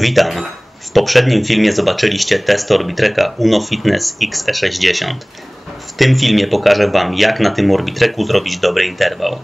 Witam. W poprzednim filmie zobaczyliście test Orbitreka Uno Fitness XE60. W tym filmie pokażę Wam, jak na tym Orbitreku zrobić dobry interwał.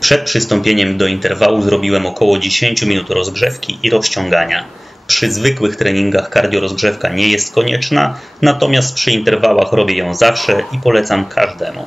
Przed przystąpieniem do interwału zrobiłem około 10 minut rozgrzewki i rozciągania. Przy zwykłych treningach kardiorozgrzewka nie jest konieczna, natomiast przy interwałach robię ją zawsze i polecam każdemu.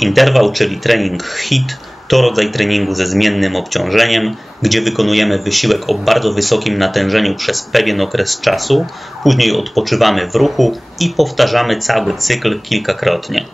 Interwał, czyli trening HIT, to rodzaj treningu ze zmiennym obciążeniem, gdzie wykonujemy wysiłek o bardzo wysokim natężeniu przez pewien okres czasu, później odpoczywamy w ruchu i powtarzamy cały cykl kilkakrotnie.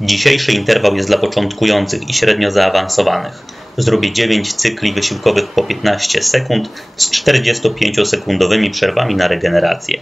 Dzisiejszy interwał jest dla początkujących i średnio zaawansowanych. Zrobię 9 cykli wysiłkowych po 15 sekund z 45-sekundowymi przerwami na regenerację.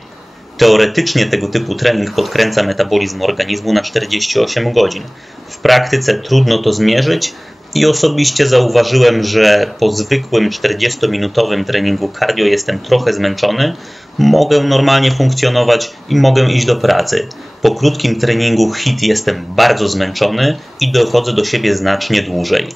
Teoretycznie tego typu trening podkręca metabolizm organizmu na 48 godzin. W praktyce trudno to zmierzyć, i osobiście zauważyłem, że po zwykłym 40-minutowym treningu cardio jestem trochę zmęczony, mogę normalnie funkcjonować i mogę iść do pracy. Po krótkim treningu HIT jestem bardzo zmęczony i dochodzę do siebie znacznie dłużej.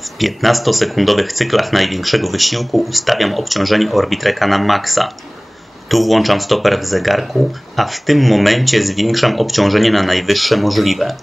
W 15-sekundowych cyklach największego wysiłku ustawiam obciążenie orbitreka na maksa. Tu włączam stoper w zegarku, a w tym momencie zwiększam obciążenie na najwyższe możliwe.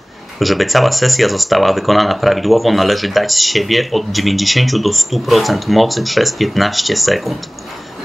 Żeby cała sesja została wykonana prawidłowo, należy dać z siebie od 90 do 100% mocy przez 15 sekund.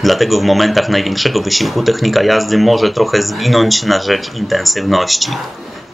Dlatego w momentach największego wysiłku technika jazdy może trochę zginąć na rzecz intensywności.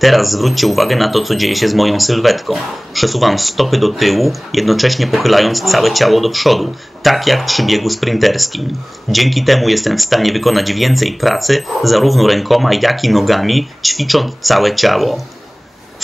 Teraz zwróćcie uwagę na to, co dzieje się z moją sylwetką. Przesuwam stopy do tyłu, jednocześnie pochylając całe ciało do przodu, tak jak przy biegu sprinterskim. Dzięki temu jestem w stanie wykonać więcej pracy zarówno rękoma, jak i nogami, ćwicząc całe ciało.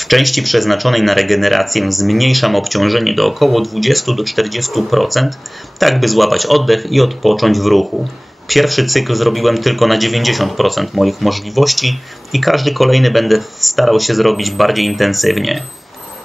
W części przeznaczonej na regenerację zmniejszam obciążenie do około 20-40%, tak by złapać oddech i odpocząć w ruchu. Pierwszy cykl zrobiłem tylko na 90% moich możliwości i każdy kolejny będę starał się zrobić bardziej intensywnie.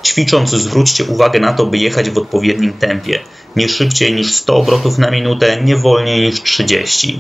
Ćwicząc zwróćcie uwagę na to, by jechać w odpowiednim tempie. Nie szybciej niż 100 obrotów na minutę, nie wolniej niż 30.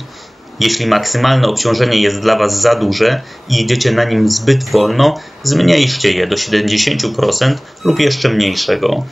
Jeśli maksymalne obciążenie jest dla Was za duże i jedziecie na nim zbyt wolno, zmniejszcie je do 70% lub jeszcze mniejszego.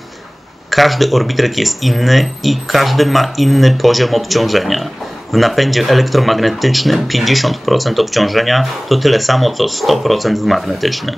Każdy orbitrek jest inny i każdy ma inny poziom obciążenia. W napędzie elektromagnetycznym 50% obciążenia to tyle samo co 100% w magnetycznym.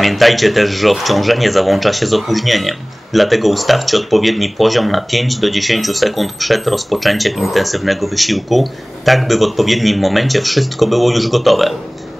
Pamiętajcie też, że obciążenie załącza się z opóźnieniem. Dlatego ustawcie odpowiedni poziom na 5 do 10 sekund przed rozpoczęciem intensywnego wysiłku, tak by w odpowiednim momencie wszystko było już gotowe.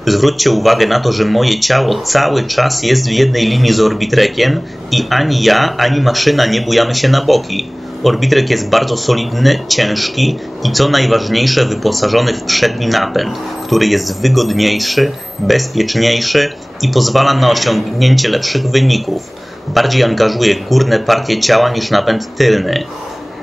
Zwróćcie uwagę na to, że moje ciało cały czas jest w jednej linii z orbitrekiem i ani ja, ani maszyna nie bujamy się na boki. Orbitrek jest bardzo solidny, ciężki i co najważniejsze wyposażony w przedni napęd, który jest wygodniejszy, bezpieczniejszy i pozwala na osiągnięcie lepszych wyników bardziej angażuje górne partie ciała niż napęd tylny.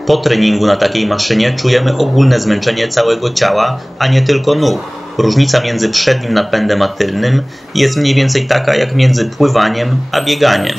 Po treningu na takiej maszynie czujemy ogólne zmęczenie całego ciała, a nie tylko nóg. Różnica między przednim napędem a tylnym jest mniej więcej taka jak między pływaniem a bieganiem.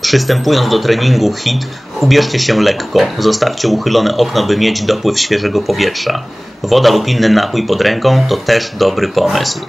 Przystępując do treningu HIT, ubierzcie się lekko, zostawcie uchylone okno, by mieć dopływ świeżego powietrza. Woda lub inny napój pod ręką to też dobry pomysł.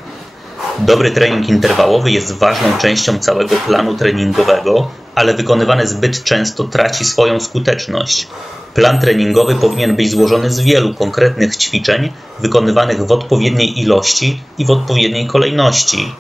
Dobry trening interwałowy jest ważną częścią całego planu treningowego, ale wykonywany zbyt często traci swoją skuteczność. Plan treningowy powinien być złożony z wielu konkretnych ćwiczeń, wykonywanych w odpowiedniej ilości i w odpowiedniej kolejności.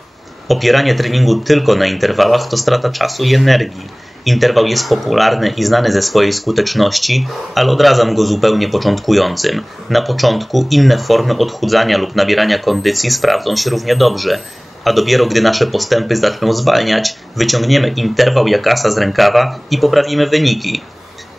Opieranie treningu tylko na interwałach to strata czasu i energii Interwał jest popularny i znany ze swojej skuteczności, ale odradzam go zupełnie początkującym. Na początku inne formy odchudzania lub nabierania kondycji sprawdzą się równie dobrze, a dopiero gdy nasze postępy zaczną zwalniać, wyciągniemy interwał jak asa z rękawa i poprawimy wyniki.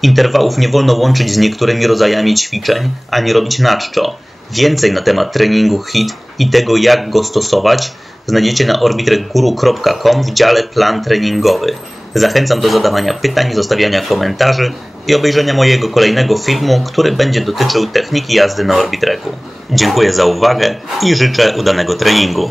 Interwałów nie wolno łączyć z niektórymi rodzajami ćwiczeń, ani robić na czczo. Więcej na temat treningu HIT i tego jak go stosować znajdziecie na orbitreguru.com w dziale plan treningowy. Zachęcam do zadawania pytań, zostawiania komentarzy i obejrzenia mojego kolejnego filmu, który będzie dotyczył techniki jazdy na Orbitreku. Dziękuję za uwagę i życzę udanego treningu.